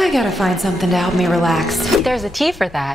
I gotta find something to help me relax. There's a tea for that.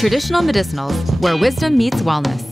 Traditional Medicinals, where wisdom meets wellness.